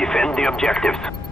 Defend the objectives.